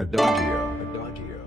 Adagio. Adagio.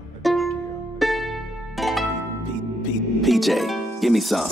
P- PJ, give me some.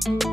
Adagio.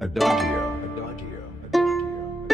Adagio. Adagio.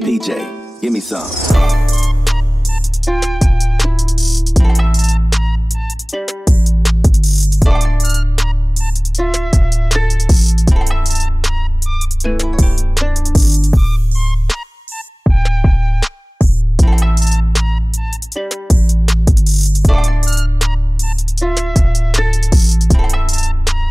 PJ, give me some.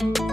Adagio.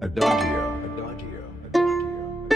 Adagio. Adagio.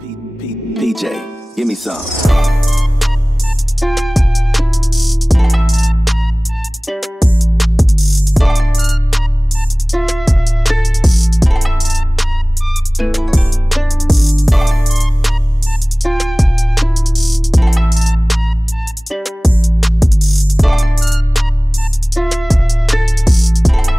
P- P- PJ, give me some.